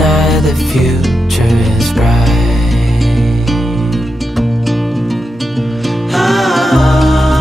I, the future is bright.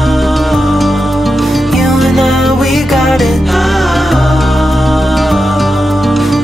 Oh, you and I, we got it. Oh,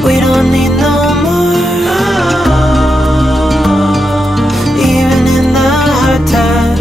we don't need no more. Oh, Even in the hard times,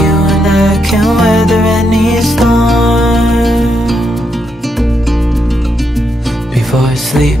you and I can weather any storm. Before sleep,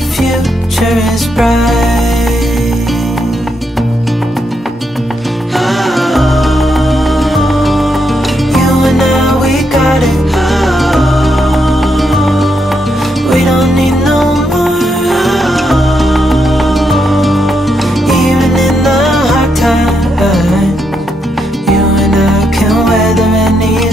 Future is bright.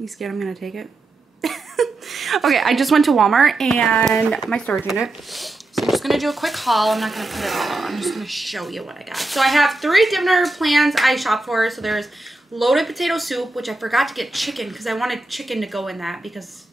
You scared I'm gonna take it? okay, I just went to Walmart and my storage unit. So I'm just gonna do a quick haul. I'm not gonna put it all on. I'm just gonna show you what I got. So I have three dinner plans I shop for. So there's loaded potato soup, which I forgot to get chicken because I wanted chicken to go in that because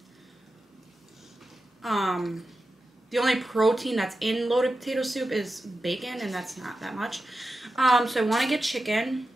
um the only protein that's in loaded potato soup is bacon, and that's not that much. Um, so I want to get chicken,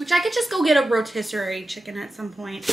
which I could just go get a rotisserie chicken at some point.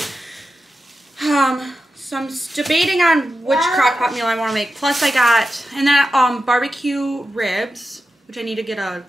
Um, so I'm debating on which crock pot meal I want to make. Plus I got, and then um, barbecue ribs, which I need to get a,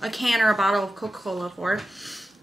a can or a bottle of Coca-Cola for.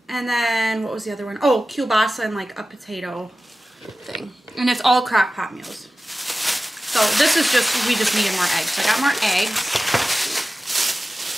And then, what was the other one? Oh, kielbasa and like a potato thing. And it's all crock pot meals. So this is just, we just needed more eggs. So I got more eggs.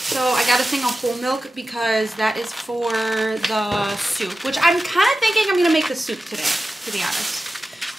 So I got a thing of whole milk because that is for the soup, which I'm kind of thinking I'm going to make the soup today, to be honest.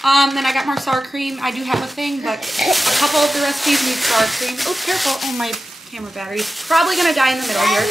Um, then I got more sour cream. I do have a thing, but a couple of the recipes need sour cream. Oh, careful. Oh, my camera battery's probably going to die in the middle here.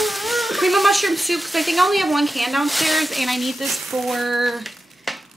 Cream of mushroom soup because I think I only have one can downstairs and I need this for,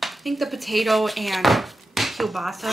I think the potato and kielbasa.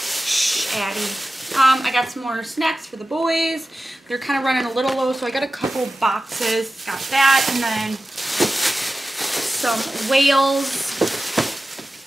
Shh, Addie. Um, I got some more snacks for the boys. They're kind of running a little low, so I got a couple boxes. Got that, and then some whales.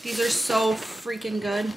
These are so freaking good.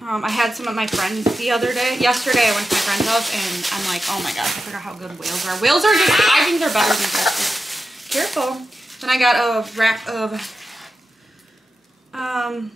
Um, I had some at my friend's the other day. Yesterday, I went to my friend's house, and I'm like, oh my gosh, I forgot how good whales are. Whales are just, I think they're better than turkeys. Careful. Then I got a rack of um,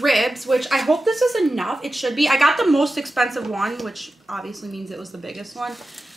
ribs, which I hope this is enough. It should be. I got the most expensive one, which obviously means it was the biggest one.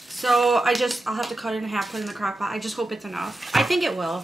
So I just, I'll have to cut it in half, put it in the crock pot. I just hope it's enough. I think it will.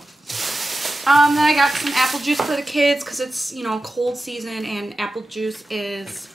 Um, then I got some apple juice for the kids because it's, you know, cold season and apple juice is,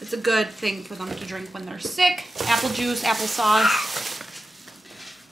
it's a good thing for them to drink when they're sick. Apple juice, applesauce.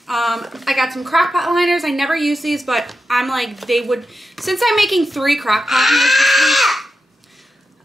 Um, I got some crock pot liners. I never use these, but I'm like, they would, since I'm making three crock pot week,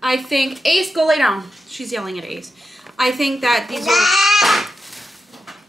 I think, Ace, go lay down. She's yelling at Ace. I think that these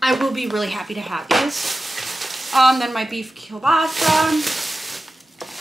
I will be really happy to have these. Um, then my beef kielbasa.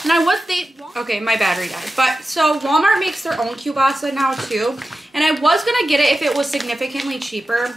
And I was they okay, my battery died. But so Walmart makes their own kielbasa now too. And I was gonna get it if it was significantly cheaper.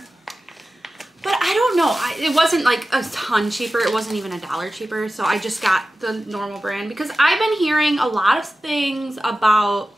But I don't know. I, it wasn't like a ton cheaper. It wasn't even a dollar cheaper. So I just got the normal brand because I've been hearing a lot of things about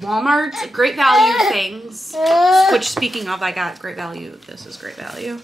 Walmart's great value things. Which speaking of, I got great value. This is great value.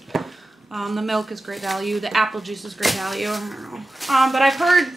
Um, the milk is great value. The apple juice is great value. I don't know. Um, but I've heard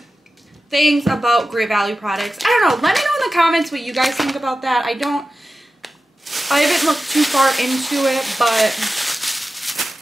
things about great value products. I don't know. Let me know in the comments what you guys think about that. I don't, I haven't looked too far into it, but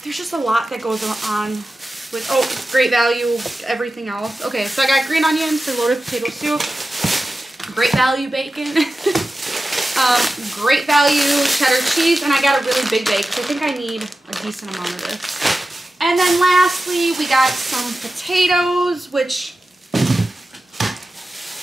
there's just a lot that goes on with, oh, great value, everything else. Okay, so I got green onions for loaded potato soup, great value bacon, um, great value cheddar cheese, and I got a really big bag because I think I need a decent amount of this. And then lastly, we got some potatoes, which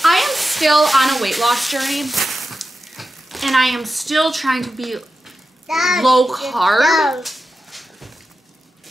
I am still on a weight loss journey, and I am still trying to be low carb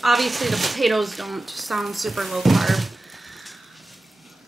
obviously the potatoes don't sound super low carb.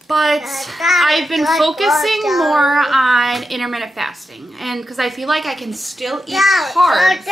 But I've been focusing more on intermittent fasting. And because I feel like I can still eat carbs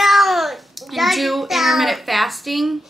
and do intermittent fasting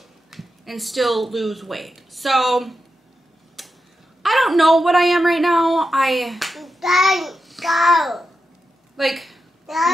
and still lose weight. So I don't know what I am right now. I like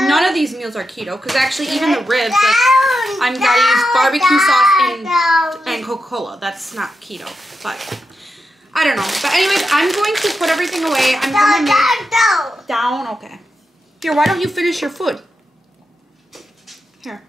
None of these meals are keto because actually even the ribs, like I'm gotta use barbecue sauce and, and Coca-Cola. That's not keto, but I don't know. But anyways, I'm going to put everything away. I'm gonna make down. Okay. Here, why don't you finish your food? Here.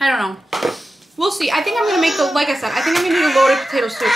I don't know. We'll see. I think I'm gonna make the like I said. I think I'm gonna do the loaded potato soup.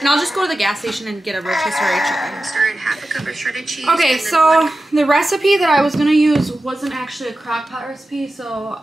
And I'll just go to the gas station and get a rotisserie chicken. Stir in half a cup of shredded cheese. Okay, so the recipe that I was gonna use wasn't actually a crock pot recipe, so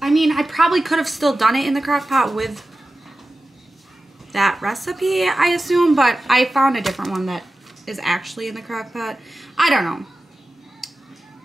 I mean I probably could have still done it in the crock pot with that recipe, I assume, but I found a different one that is actually in the crock pot. I don't know.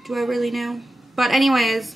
Do I really know? But anyways.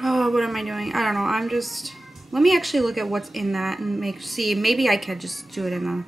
Oh, what am I doing? I don't know. I'm just let me actually look at what's in that and make see. Maybe I could just do it in the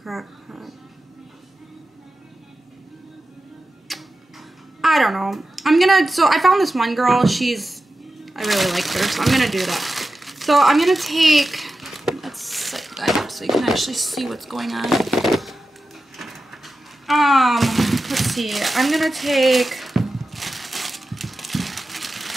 crock pot. I don't know. I'm gonna, so I found this one girl. She's, I really like her, so I'm gonna do that. So I'm gonna take, let's set that up so you can actually see what's going on. Um, let's see. I'm gonna take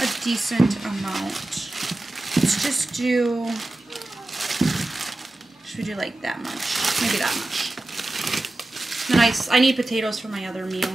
a decent amount let's just do, should we do like that much? Maybe that much. Then I, I need potatoes for my other meal.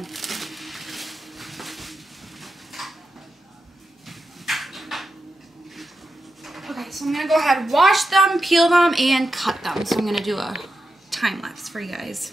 So I'm gonna go ahead, wash them, peel them, and cut them. So I'm gonna do a time lapse for you guys.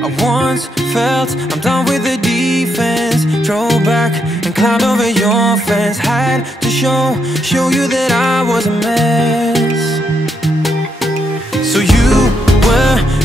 I once felt I'm done with the defense Drove back and climbed over your fence Had to show, show you that I was a mess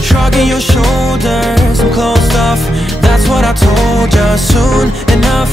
shrugging your shoulders. I'm closed off, that's what I told you Soon enough,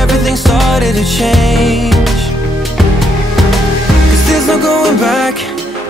everything started to change. Cause there's no going back,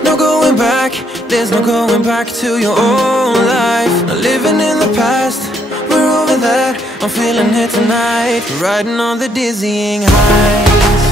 no going back. There's no going back to your old life. Not living in the past, we're over that. I'm feeling it tonight. Riding on the dizzying heights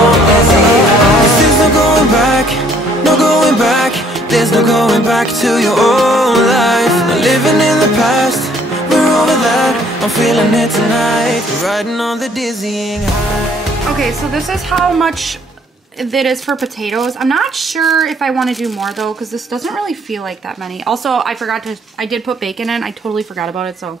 for potatoes. I'm not sure if I want to do more though, because this doesn't really feel like that many. Also, I forgot to, I did put bacon in. I totally forgot about it, so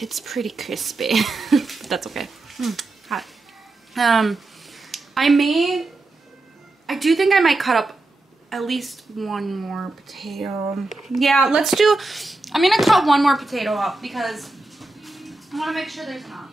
it's pretty crispy. but that's okay. Hmm, hot. Um, I may, I do think I might cut up at least one more potato. Yeah, let's do, I'm gonna cut one more potato up because I want to make sure there's enough.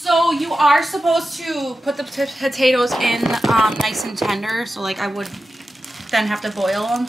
So you are supposed to put the potatoes in um, nice and tender. So like I would then have to boil them.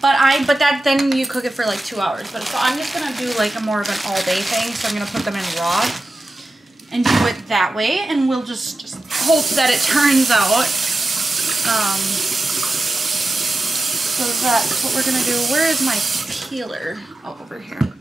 But I, but that then you cook it for like two hours. But so I'm just gonna do like a more of an all day thing. So I'm gonna put them in raw and do it that way. And we'll just, just hope that it turns out. Um, so that's what we're gonna do. Where is my peeler? Oh, over here.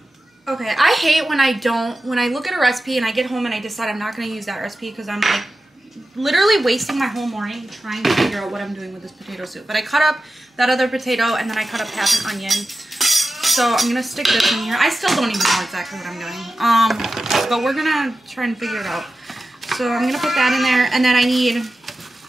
Okay, I hate when I don't, when I look at a recipe and I get home and I decide I'm not going to use that recipe because I'm like literally wasting my whole morning trying to figure out what I'm doing with this potato soup. But I cut up that other potato and then I cut up half an onion. So I'm going to stick this in here. I still don't even know exactly what I'm doing. Um, but we're going to try and figure it out. So I'm going to put that in there and then I need,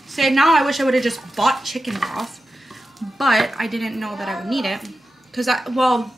say now I wish I would have just bought chicken broth. But I didn't know that I would need it. Because I, well,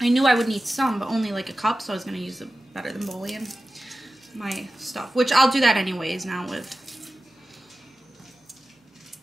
I knew I would need some, but only like a cup, so I was going to use the Better Than Bouillon, my stuff. Which I'll do that anyways now with...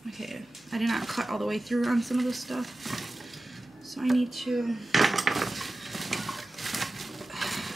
Okay, I did not cut all the way through on some of this stuff. So I need to...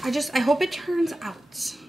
I just, I hope it turns out.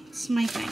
It's my thing.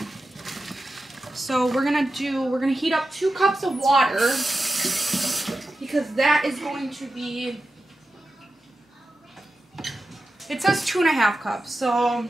So we're going to do, we're going to heat up two cups of water because that is going to be it says two and a half cups, so.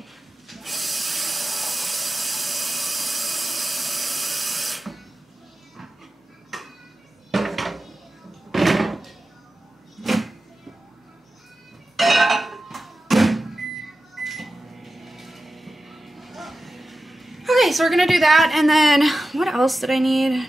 Okay, so we're gonna do that, and then what else did I need?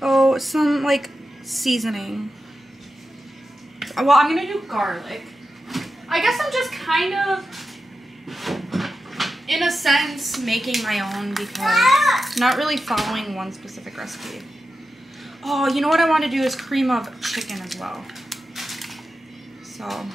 Oh, some like seasoning. Well, I'm gonna do garlic. I guess I'm just kind of, in a sense, making my own because not really following one specific recipe. Oh, you know what I want to do is cream of chicken as well. So,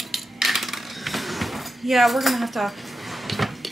yeah, we're gonna have to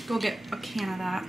go get a can of that.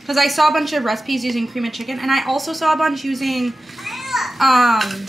Because I saw a bunch of recipes using cream of chicken, and I also saw a bunch using, um,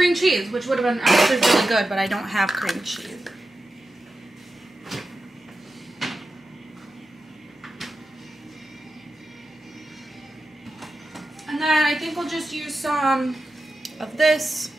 cream cheese, which would have been actually really good, but I don't have cream cheese. And then I think we'll just use some of this.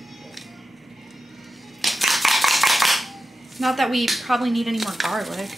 Not that we probably need any more garlic,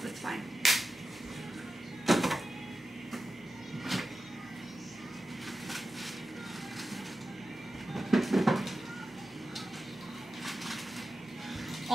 but it's fine.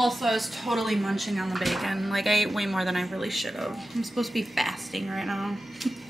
Also, I was totally munching on the bacon. Like, I ate way more than I really should have. I'm supposed to be fasting right now.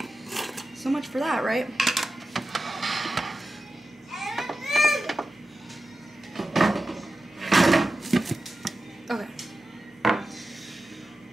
so much for that, right? Okay.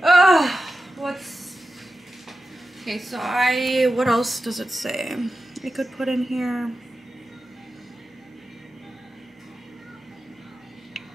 Ugh, what's... Okay, so I... What else does it say? I could put in here...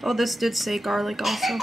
Oh, this did say garlic also.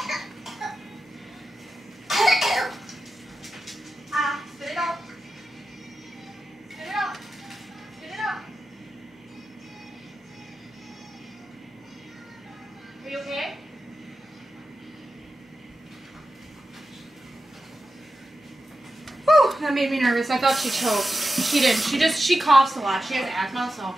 That made me nervous. I thought she choked. She didn't. She just, she coughs a lot. She has asthma, so.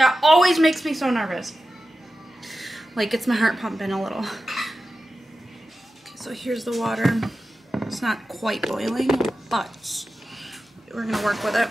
That always makes me so nervous. Like, gets my heart pumping a little. Okay, so here's the water. It's not quite boiling, but we're gonna work with it.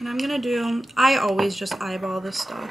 And I'm gonna do, I always just eyeball this stuff.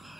Oh,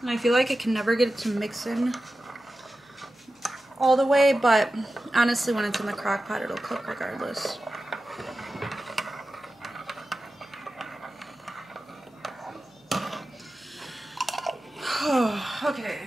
And I feel like I can never get it to mix in all the way, but honestly, when it's in the crock pot, it'll cook regardless. okay.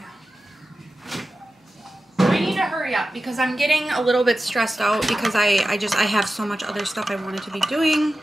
I need to hurry up because I'm getting a little bit stressed out because I, I just, I have so much other stuff I wanted to be doing.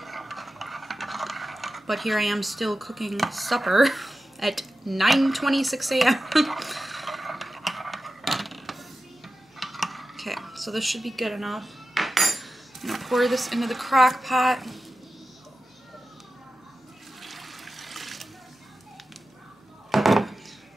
But here I am still cooking supper at 9.26 a.m. so this should be good enough. I'm gonna pour this into the crock pot.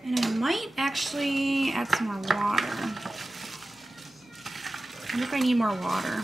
And I might actually add some more water. I wonder if I need more water.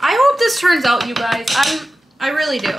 I hope this turns out, you guys. I'm, I really do.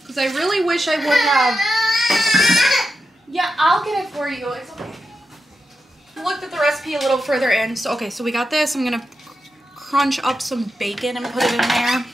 Because I really wish I would have. Yeah, I'll get it for you. It's okay. I looked at the recipe a little further in. So, okay, so we got this. I'm going to crunch up some bacon and put it in there.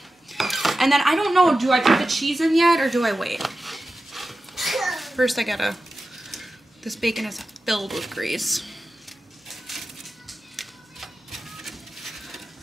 And then I don't know, do I put the cheese in yet or do I wait? First, I gotta. This bacon is filled with grease.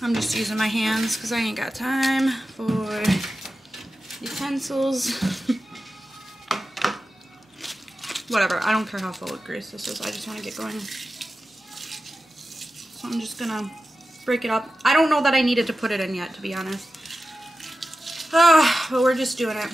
I'm just using my hands because I ain't got time for utensils. Whatever, I don't care how full of grease this is. I just want to get going. So I'm just gonna break it up. I don't know that I needed to put it in yet, to be honest. Ah, but we're just doing it.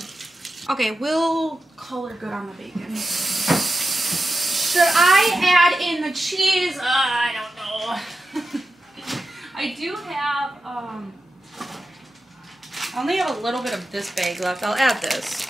Okay, we'll color good on the bacon. Should I add in the cheese? Uh, I don't know. I do have, um, I only have a little bit of this bag left. I'll add this.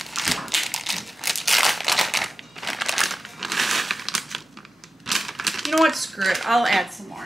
You know what? Screw it. I'll add some more.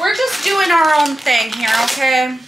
We're just doing our own thing here, okay?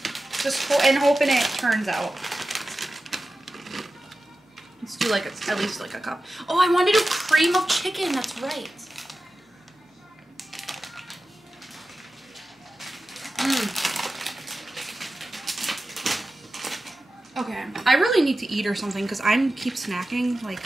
Just ho and hoping it turns out. Let's do like a, at least like a cup. Oh, I wanted a cream of chicken. That's right. Mm. Okay, I really need to eat or something because I'm keep snacking. Like,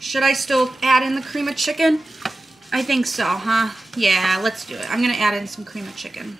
should I still add in the cream of chicken? I think so, huh? Yeah, let's do it. I'm gonna add in some cream of chicken.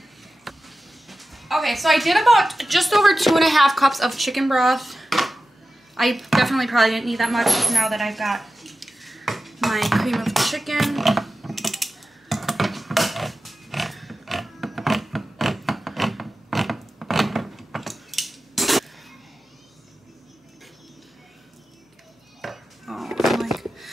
Okay, so I did about just over two and a half cups of chicken broth. I definitely probably didn't need that much now that I've got my cream of chicken.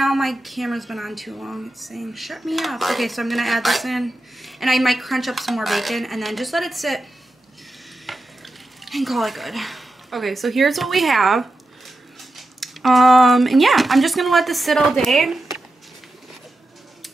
Now my camera's been on too long. It's saying, shut me up. Okay, so I'm going to add this in. And I might crunch up some more bacon and then just let it sit and call it good. Okay, so here's what we have. Um, and yeah, I'm just going to let this sit all day.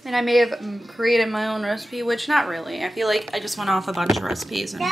And I may have created my own recipe, which not really. I feel like I just went off a bunch of recipes and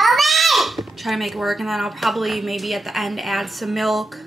try to make it work. And then I'll probably maybe at the end add some milk.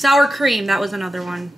Sour cream, that was another one.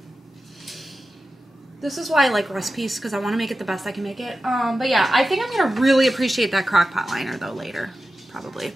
This is why I like recipes, because I want to make it the best I can make it. Um, but yeah, I think I'm going to really appreciate that crock pot liner, though, later. Probably.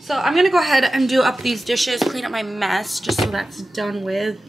So I'm going to go ahead and do up these dishes, clean up my mess, just so that's done with.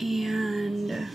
And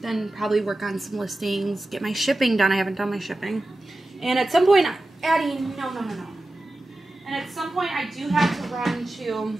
then probably work on some listings, get my shipping done. I haven't done my shipping. And at some point, adding, no, no, no, no. And at some point, I do have to run to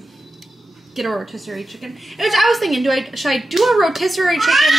get a rotisserie chicken. Which I was thinking, do I should I do a rotisserie chicken,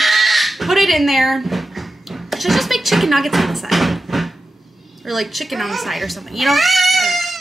put it in there? Should I just make chicken nuggets on the side? Or like chicken on the side or something, you know?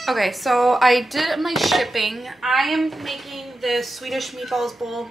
Okay, so I did my shipping. I am making this Swedish meatballs bowl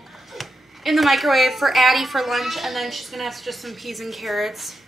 in the microwave for Addie for lunch, and then she's gonna have just some peas and carrots.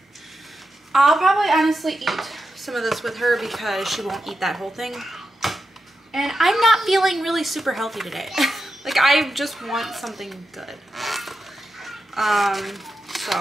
I'll probably honestly eat some of this with her because she won't eat that whole thing. And I'm not feeling really super healthy today. like I just want something good. Um, so.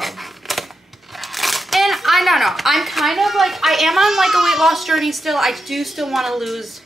And I don't know. I'm kind of like, I am on like a weight loss journey still. I do still want to lose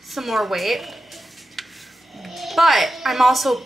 some more weight. But I'm also,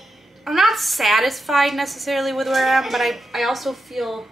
I'm not satisfied necessarily with where I am, but I, I also feel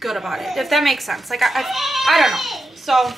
good about it, if that makes sense. Like, I, I, I don't know. So,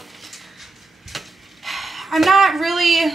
I'm not really,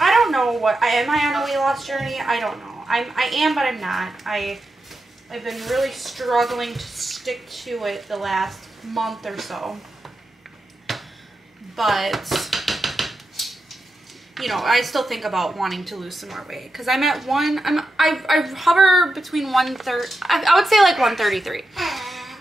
I don't know what, I am I on a weight loss journey? I don't know. I'm, I am, but I'm not. I, I've been really struggling to stick to it the last month or so. But, you know, I still think about wanting to lose some more weight because I'm at one, I'm, I, I hover between 130, I, I would say like 133.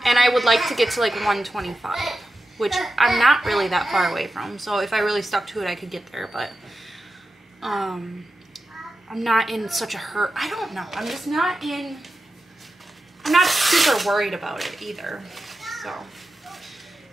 And I would like to get to like 125, which I'm not really that far away from. So if I really stuck to it, I could get there, but, um, I'm not in such a hurt. I don't know. I'm just not in, I'm not super worried about it either. So,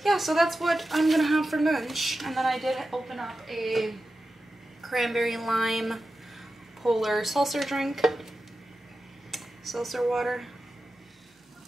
yeah, so that's what I'm going to have for lunch. And then I did open up a cranberry lime polar seltzer drink. Seltzer water.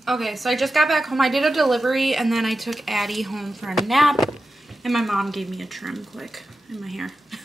Okay, so I just got back home. I did a delivery and then I took Addie home for a nap. And my mom gave me a trim quick in my hair.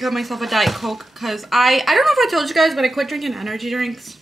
got myself a Diet Coke because I, I don't know if I told you guys, but I quit drinking energy drinks.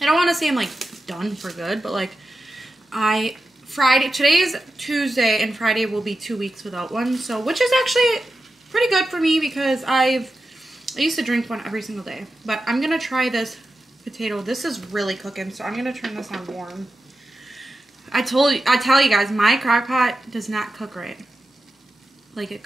I don't want to say I'm like done for good, but like I, Friday, today's Tuesday and Friday will be two weeks without one. So, which is actually pretty good for me because I've, I used to drink one every single day. But I'm going to try this potato. This is really cooking, so I'm going to turn this on warm. I told you, I tell you guys, my crock pot does not cook right. Like it,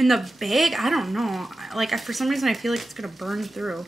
in the bag, I don't know. Like for some reason, I feel like it's gonna burn through.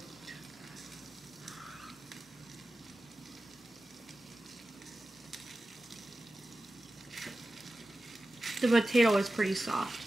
The potato is pretty soft.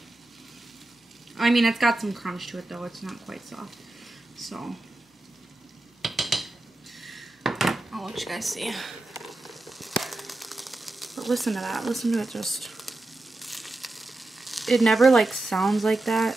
I mean, it's got some crunch to it though. It's not quite soft. So, I'll let you guys see. But listen to that. Listen to it just. It never like sounds like that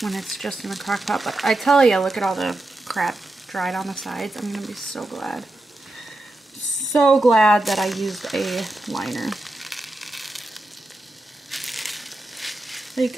when it's just in the crock pot. But I tell you, look at all the crap dried on the sides. I'm going to be so glad. So glad that I used a liner. Like,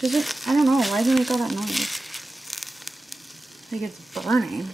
does it, I don't know, why does it make all that noise? Like it's burning.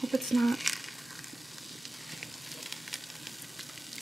Hope it's not.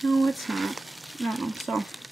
No, it's not. I don't know, so.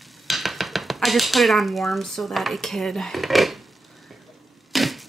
I just put it on warm so that it could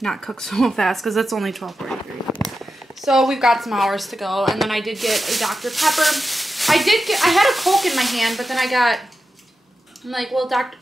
not cook so fast because it's only 12.43. So we've got some hours to go. And then I did get a Dr. Pepper. I did get, I had a Coke in my hand, but then I got, I'm like, well, Dr.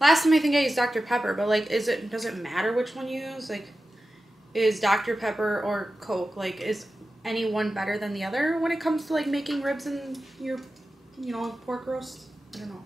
Last time I think I used Dr. Pepper, but like, is it, does it matter which one you use? Like, is Dr. Pepper or Coke, like, is any one better than the other when it comes to like making ribs and your, you know, pork roast? I don't know.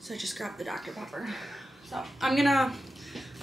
So I just grabbed the Dr. Pepper. So I'm gonna,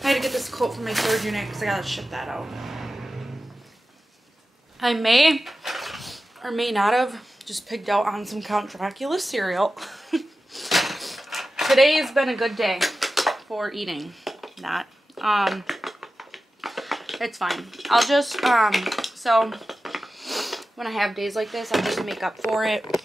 I had to get this coat for my storage unit because I gotta ship that out. I may or may not have just picked out on some Count Chocula cereal. Today has been a good day for eating that. Um, it's fine. I'll just, um, so when I have days like this, I'll just make up for it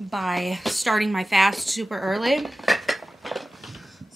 by starting my fast super early.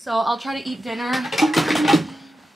So I'll try to eat dinner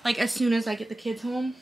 like as soon as I get the kids home.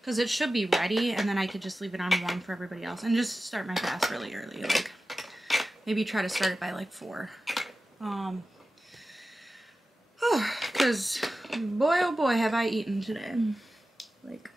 Because it should be ready and then I could just leave it on warm for everybody else. And just start my fast really early. Like maybe try to start it by like 4. Um, Because boy oh boy have I eaten today. Like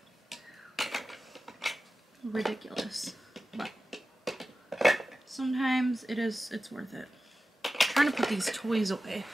ridiculous. But sometimes it is, it's worth it. I'm trying to put these toys away.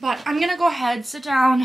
But I'm gonna go ahead, sit down.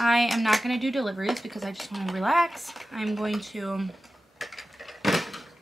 I am not gonna do deliveries because I just wanna relax. I'm going to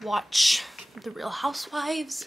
watch The Real Housewives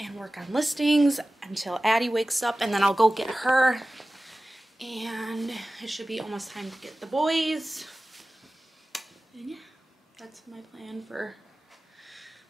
and work on listings until Addie wakes up and then I'll go get her. And it should be almost time to get the boys. And yeah, that's my plan for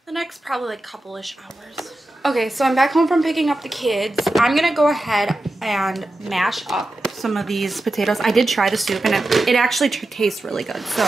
the next probably like couple-ish hours. Okay, so I'm back home from picking up the kids. I'm gonna go ahead and mash up some of these potatoes. I did try the soup and it, it actually tastes really good. So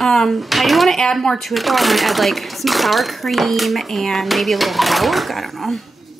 um, I do want to add more to it though. I'm gonna add like some sour cream and maybe a little milk. I don't know.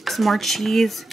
Some more cheese.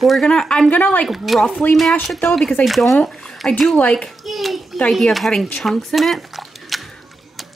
But we're gonna, I'm gonna like roughly mash it though because I don't, I do like the idea of having chunks in it.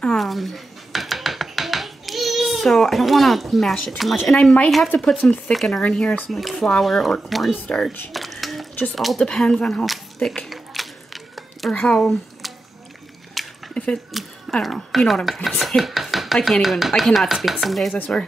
Um, so I don't want to mash it too much. And I might have to put some thickener in here, some like flour or cornstarch. Just all depends on how thick or how, if it, I don't know. You know what I'm trying to say. I can't even, I cannot speak some days, I swear.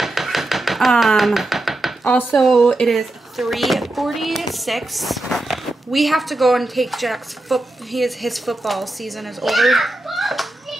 Um, also, it is 346. We have to go and take Jack's foot, his, his football season is over.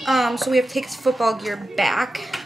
Um, so we have to take his football gear back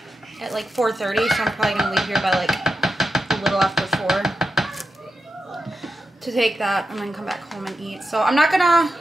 at like 4.30, so I'm probably going to leave here by like a little after 4 to take that and then come back home and eat. So I'm not going to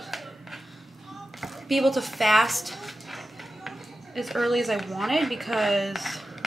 be able to fast as early as I wanted because,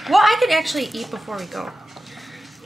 well, I could actually eat before we go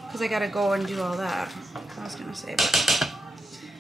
because I got to go and do all that. I was going to say, but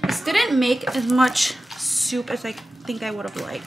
this didn't make as much soup as I think I would have liked.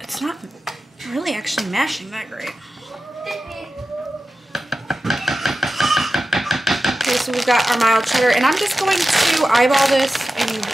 It's not really actually mashing that great. Okay, so we've got our mild cheddar, and I'm just going to eyeball this and,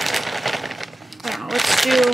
I don't know, let's do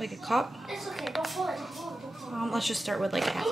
like a cup. Um, let's just start with like a half.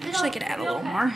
Actually, I could add a little more.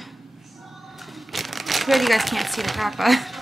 Too bad you guys can't see the kappa.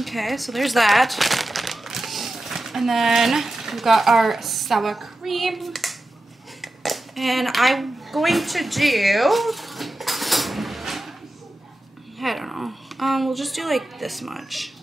Okay, so there's that. And then we've got our sour cream. And I'm going to do, I don't know. Um, we'll just do like this much.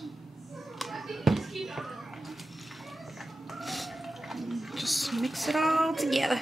Just mix it all together.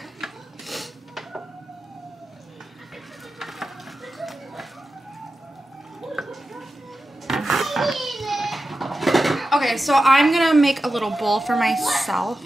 Okay, so I'm gonna make a little bowl for myself.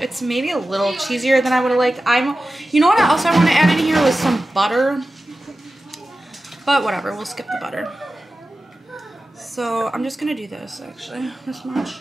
It's maybe a little cheesier than I would have liked. I'm, you know what else I want to add in here was some butter. But whatever, we'll skip the butter. So I'm just gonna do this actually, this much.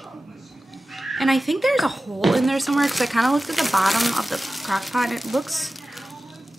And I think there's a hole in there somewhere because I kind of looked at the bottom of the crock pot it looks,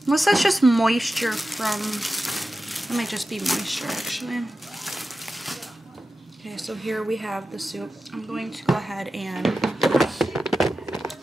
unless that's just moisture from, might just be moisture actually. Okay, so here we have the soup. I'm going to go ahead and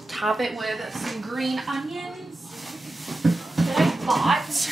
top it with some green onions that I bought.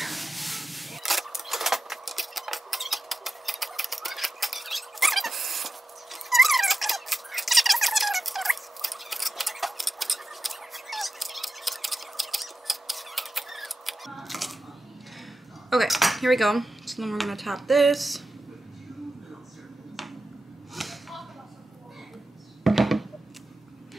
Okay, here we go. So then we're gonna top this.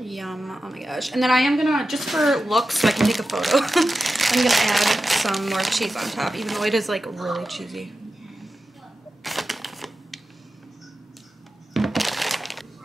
Yum, oh my gosh. And then I am gonna, just for looks, so I can take a photo, I'm gonna add some more cheese on top, even though it is like really cheesy.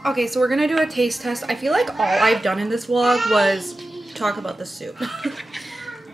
Okay, so we're gonna do a taste test. I feel like all I've done in this vlog was talk about the soup.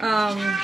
um,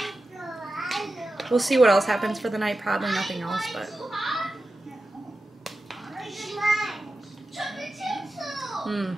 we'll see what else happens for the night. Probably nothing else, but. Hmm.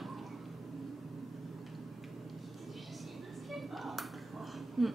Hmm.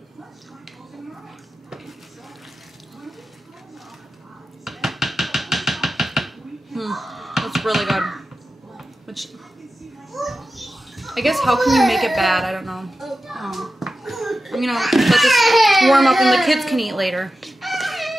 Hmm. That's really good. Which I guess how can you make it bad? I don't know. Um, I'm gonna let this warm up and the kids can eat later.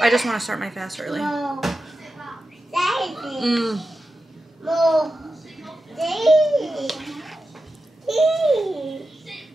I just want to start my fast early. Mm.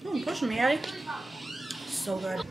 Mm, me, Addie. So good.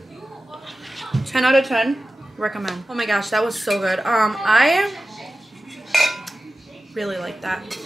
10 out of 10. Recommend. Oh my gosh, that was so good. Um, I really like that.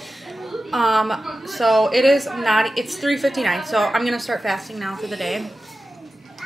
Um, so it is not, it's 3.59, so I'm going to start fasting now for the day.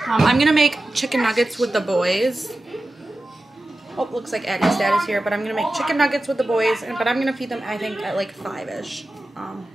Um, I'm going to make chicken nuggets with the boys. Oh, looks like Addie's dad is here, but I'm going to make chicken nuggets with the boys, and but I'm going to feed them, I think, at like 5-ish. Um,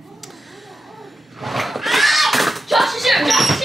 Josh is here! Josh is